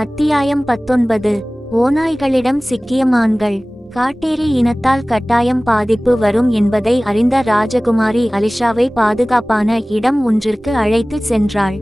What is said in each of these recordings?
அத்தியாயம் பத்தொன்பது. ஓநாய்களிடம் சிக்கிய மான்கள். காட்டேரி இனத்தால் கட்டாயம் பாதிப்பு வரும் என்பதை அறிந்த ராஜகுமாரி அலிஷாவை பாதுகாப்பான இடம் ஒன்றிற்கு அழைத்து சென்றாள்.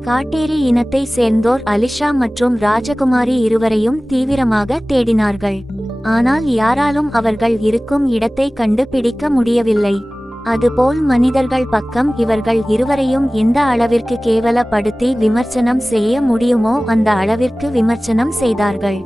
காட்டேரி இனத்தை சேர்ந்தோர் அலிஷா மற்றும் ராஜகுமாரி இருவரையும் தீவிரமாக தேடினார்கள். ஆனால் யாராலும் அவர்கள் இருக்கும் இடத்தை கண்டுபிடிக்க முடியவில்லை. அதுபோல் மனிதர்கள் பக்கம் இவர்கள் இருவரையும் எந்த அளவிற்கு கேவலப்படுத்தி விமர்சனம் செய்ய முடியுமோ அந்த அளவிற்கு விமர்சனம் செய்தார்கள்.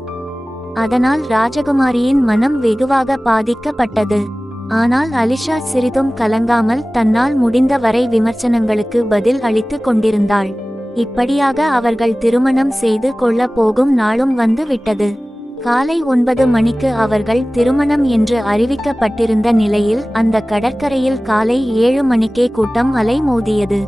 அதனால் ராஜகுமாரியின் மனம் வெகுவாக பாதிக்கப்பட்டது. ஆனால் அலிஷா சிறிதும் கலங்காமல் தன்னால் முடிந்தவரை விமர்சனங்களுக்கு பதில் அளித்து கொண்டிருந்தாள். இப்படியாக அவர்கள் திருமணம் செய்து கொள்ள போகும் நாளும் வந்து விட்டது. காலை ஒன்பது மணிக்கு அவர்கள் திருமணம் என்று அறிவிக்கப்பட்டிருந்த நிலையில் அந்த கடற்கரையில் காலை ஏழு மணிக்கே கூட்டம் அலை மோதியது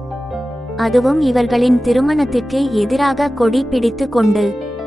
அதுவும் இவர்களின் திருமணத்திற்கு எதிராக கொடி பிடித்து கொண்டு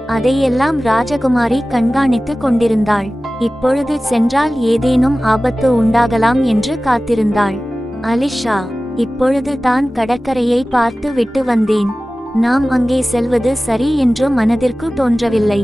அதையெல்லாம் ராஜகுமாரி கண்காணித்து கொண்டிருந்தாள். இப்பொழுது சென்றால் ஏதேனும் ஆபத்து உண்டாகலாம் என்று காத்திருந்தாள். அலிஷா இப்பொழுது தான் கடற்கரையை பார்த்து விட்டு வந்தேன். நாம் அங்கே செல்வது சரி என்று மனதிற்கு தோன்றவில்லை.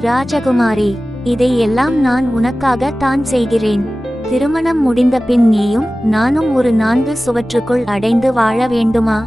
ராஜகுமாரி இதை எல்லாம் நான் உனக்காக தான் செய்கிறேன். திருமணம் முடிந்த பின் நீயும் நானும் ஒரு நான்கு சுவற்றுக்குள் அடைந்து வாழ வேண்டுமா?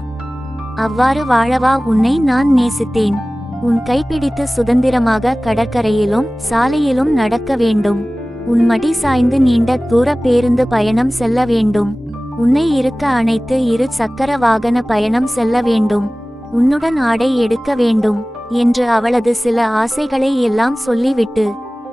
அவ்வாறு வாழவா உன்னை நான் நேசித்தேன். உன் கைப்பிடித்து சுதந்திரமாக கடற்கரையிலும் சாலையிலும் நடக்க வேண்டும். உன் மடி சாய்ந்து நீண்ட தூர பேருந்து பயணம் செல்ல வேண்டும். உன்னை இருக்க அணைத்து இரு சக்கர வாகன பயணம் செல்ல வேண்டும். உன்னுடன் ஆடை எடுக்க வேண்டும். என்று அவளது சில ஆசைகளை எல்லாம் சொல்லிவிட்டு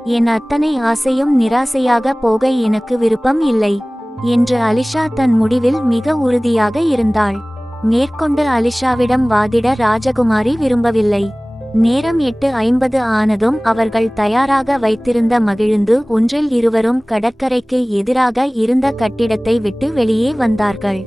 என் அத்தனை ஆசையும் நிராசையாக போக எனக்கு விருப்பம் இல்லை என்று அலிஷா தன் முடிவில் மிக உறுதியாக இருந்தாள். மேற்கொண்டு அலிஷாவிடம் வாதிட ராஜகுமாரி விரும்பவில்லை. நேரம் எட்டு ஐம்பது ஆனதும் அவர்கள் தயாராக வைத்திருந்த மகிழுந்து ஒன்றில் இருவரும் கடற்கரைக்கு எதிராக இருந்த கட்டிடத்தை விட்டு வெளியே வந்தார்கள்.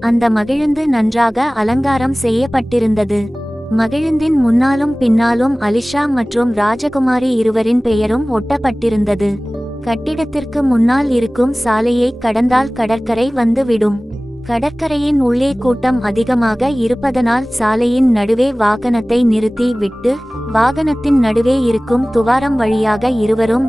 அந்த மகிழுந்து நன்றாக அலங்காரம் செய்யப்பட்டிருந்தது. மகிழுந்தின் முன்னாலும் பின்னாலும் அலிஷா மற்றும் ராஜகுமாரி இருவரின் பெயரும் ஒட்டப்பட்டிருந்தது. கட்டிடத்திற்கு முன்னால் இருக்கும் சாலையை கடந்தால் கடற்கரை வந்துவிடும். கடற்கரையின் உள்ளே கூட்டம் அதிகமாக இருப்பதனால் சாலையின் நடுவே வாகனத்தை நிறுத்தி விட்டு வாகனத்தின் நடுவே இருக்கும் துவாரம் வழியாக இருவரும்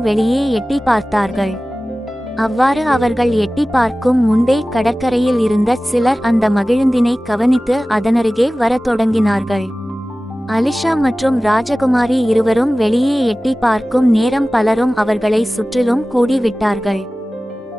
வெளியே எட்டி பார்த்தார்கள். அவ்வாறு அவர்கள் எட்டி பார்க்கும் முன்பே கடற்கரையில் இருந்த சிலர் அந்த மகிழுந்தினை கவனித்து அதனருகே வரத் தொடங்கினார்கள். அலிஷா மற்றும் ராஜகுமாரி இருவரும் வெளியே எட்டி பார்க்கும் நேரம் பலரும் அவர்களை சுற்றிலும் கூடிவிட்டார்கள்.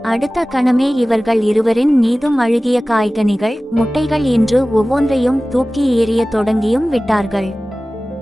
அடுத்த கணமே இவர்கள் இருவரின் மீதும் அழுகிய காய்கனிகள் முட்டைகள் என்று ஒவ்வொன்றையும் தூக்கி எறிய தொடங்கியும் விட்டார்கள்.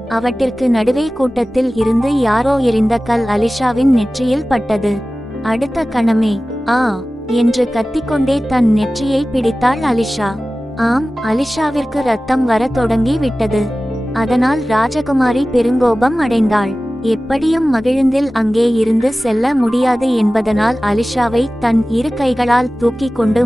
அவற்றிற்கு நடுவே கூட்டத்தில் இருந்து யாரோ எறிந்த கல் அலிஷாவின் நெற்றியில் பட்டது. அடுத்த கணமே ஆ என்று கத்திக்கொண்டே தன் நெற்றியை பிடித்தாள் அலிஷா. ஆம் அலிஷாவிற்கு ரத்தம் வரத் தொடங்கி விட்டது. அதனால் ராஜகுமாரி பெருங்கோபம் அடைந்தாள். எப்படியும் மகிழுந்தில் அங்கே இருந்து செல்ல முடியாது என்பதனால் அலிஷாவை தன் இரு கைகளால் தூக்கிக் கொண்டு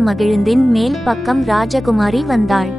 மகிழுந்தின் மேல் பக்கம் ராஜகுமாரி வந்தாள்.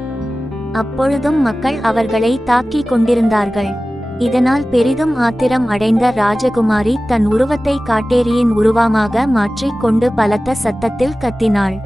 அப்பொழுதும் மக்கள் அவர்களை தாக்கிக் கொண்டிருந்தார்கள். இதனால் பெரிதும் ஆத்திரம் அடைந்த ராஜகுமாரி தன் உருவத்தை காட்டேரியின் உருவமாக மாற்றிக் கொண்டு பலத்த சத்தத்தில் கத்தினாள்.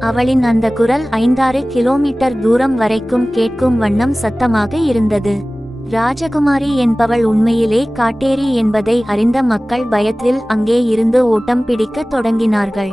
அவளின் அந்த குரல் ஐந்தாறு கிலோமீட்டர் தூரம் வரைக்கும் கேட்கும் வண்ணம் சத்தமாக இருந்தது. ராஜகுமாரி என்பவள் உண்மையிலே காட்டேரி என்பதை அறிந்த மக்கள் பயத்தில் அங்கே இருந்து ஓட்டம் பிடிக்கத் தொடங்கினார்கள்.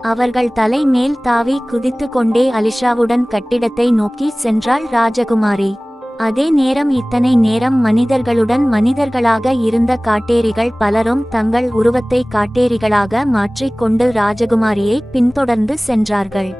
அவர்கள் தலை மேல் தாவி குதித்து கொண்டே அலிஷாவுடன் கட்டிடத்தை நோக்கி சென்றாள் ராஜகுமாரி. அதே நேரம் இத்தனை நேரம் மனிதர்களுடன் மனிதர்களாக இருந்த காட்டேரிகள் பலரும் தங்கள் உருவத்தை காட்டேரிகளாக மாற்றிக்கொண்டு ராஜகுமாரியை பின்தொடர்ந்து சென்றார்கள்.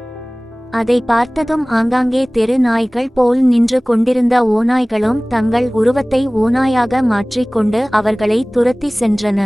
அதை பார்த்ததும் ஆங்காங்கே தெரு நாய்கள் போல் நின்று கொண்டிருந்த ஓநாய்களும் தங்கள் உருவத்தை ஓநாயாக மாற்றிக்கொண்டு அவர்களை துரத்தி சென்றன.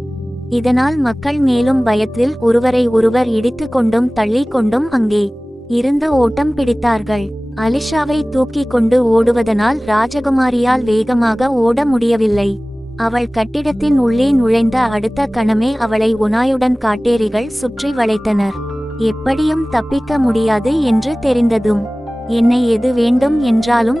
இதனால் மக்கள் மேலும் பயத்தில் ஒருவரை ஒருவர் இடித்து கொண்டும் தள்ளி கொண்டும் அங்கே இருந்து ஓட்டம் பிடித்தார்கள். அலிஷாவை தூக்கி கொண்டு ஓடுவதனால் ராஜகுமாரியால் வேகமாக ஓட முடியவில்லை. அவள் கட்டிடத்தின் உள்ளே நுழைந்த அடுத்த கணமே அவளை உனாயுடன் காட்டேரிகள் சுற்றி வளைத்தனர். எப்படியும் தப்பிக்க முடியாது என்று தெரிந்ததும் என்னை எது வேண்டும் என்றாலும்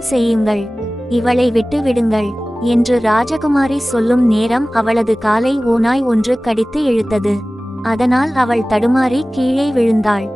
செய்யுங்கள். இவளை விட்டு விடுங்கள் என்று ராஜகுமாரி சொல்லும் நேரம் அவளது காலை ஓநாய் ஒன்று கடித்து இழுத்தது. அதனால் அவள் தடுமாறி கீழே விழுந்தாள்.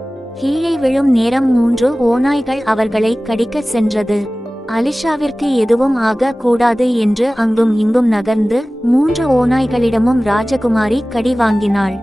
கீழே விழும் நேரம் மூன்று ஓநாய்கள் அவர்களை கடிக்கச் சென்றது. அலிஷாவிற்கு எதுவும் ஆக கூடாது என்று அங்கும் இங்கும் நகர்ந்து மூன்று ஓநாய்களிடமும் ராஜகுமாரி கடி வாங்கினாள்.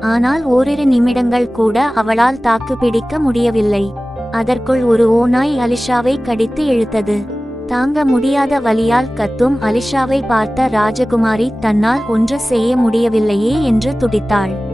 ஆனால் ஓரிரு நிமிடங்கள் கூட அவளால் தாக்கு பிடிக்க முடியவில்லை. அதற்குள் ஒரு ஓநாய் அலிஷாவை கடித்து இழுத்தது. தாங்க முடியாத வலியால் கத்தும் அலிஷாவை பார்த்த ராஜகுமாரி தன்னால் ஒன்று செய்ய முடியவில்லையே என்று துடித்தாள்.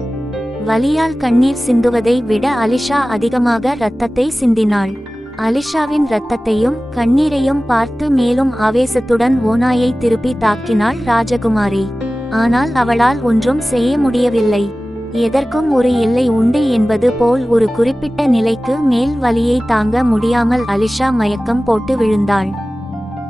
வலியால் கண்ணீர் சிந்துவதை விட அலிஷா அதிகமாக இரத்தத்தை சிந்தினாள். அலிஷாவின் இரத்தத்தையும் கண்ணீரையும் பார்த்து மேலும் ஆவேசத்துடன் ஓனாயை திருப்பி தாக்கினாள் ராஜகுமாரி. ஆனால் அவளால் ஒன்றும் செய்ய முடியவில்லை. எதற்கும் ஒரு எல்லை உண்டு என்பது போல் ஒரு குறிப்பிட்ட நிலைக்கு மேல் வலியை தாங்க முடியாமல் அலிஷா மயக்கம் போட்டு விழுந்தாள்.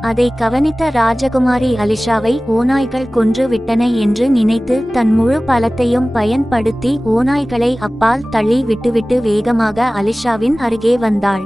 அதை கவனித்த ராஜகுமாரி அலிஷாவை ஓநாய்கள் கொன்று விட்டன என்று நினைத்து தன் முழு பலத்தையும் பயன்படுத்தி ஓநாய்களை அப்பால் தள்ளி விட்டுவிட்டு வேகமாக அலிஷாவின் அருகே வந்தாள்.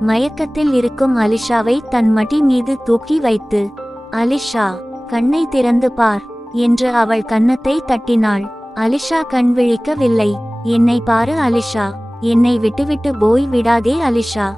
மயக்கத்தில் இருக்கும் அலிஷாவை தன் மடி மீது தூக்கி வைத்து அலிஷா கண்ணை திறந்து பார் என்று அவள் கன்னத்தை தட்டினாள். அலிஷா கண் விழிக்கவில்லை. என்னை பாரு அலிஷா. என்னை விட்டுவிட்டு போய் விடாதே அலிஷா.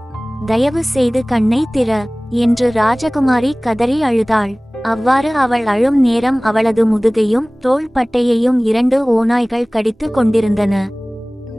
தயவு செய்து கண்ணை திற. என்று ராஜகுமாரி கதறி அழுதாள். அவ்வாறு அவள் அழும் நேரம் அவளது முதுகையும் தோள்பட்டையையும் இரண்டு ஓநாய்கள் கடித்து கொண்டிருந்தன.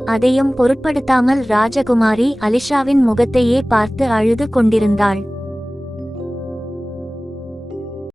அதையும் பொருட்படுத்தாமல் ராஜகுமாரி அலிஷாவின் முகத்தையே பார்த்து அழுது கொண்டிருந்தாள்.